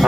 Hey,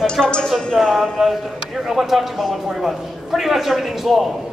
uh, trumpets and, uh, uh, I want to talk to you about 141. Pretty much everything's long.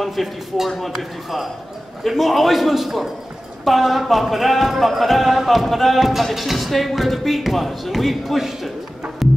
154 and 155. It mo- always moves forward. Ba, ba, ba, da, ba, ba, da, ba, ba, da, ba. It should stay where the beat was, and we pushed it.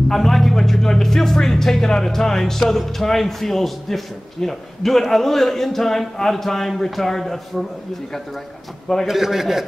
I'm liking what you're doing, but feel free to take it out of time so the time feels different. You know, do it a little in time, out of time, retard. uh, For, You you got the right guy. but I got the right yeah.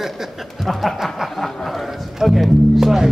okay, sorry.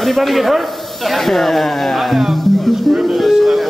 Anybody get hurt?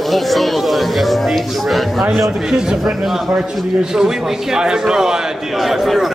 Whole solo thing has the background. I know the kids have written in the parts through the years. So we, we can't figure out. Okay,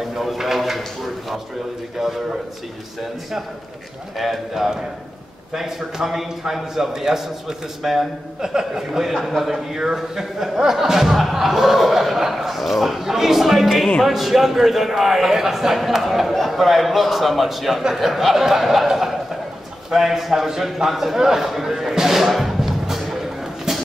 I know as well. We've toured in Australia together and seen you since. And um, thanks for coming. Time is of the essence with this man. If you waited another year, He's like eight months younger than I am. but I look so much younger. Thanks. Have a good concert.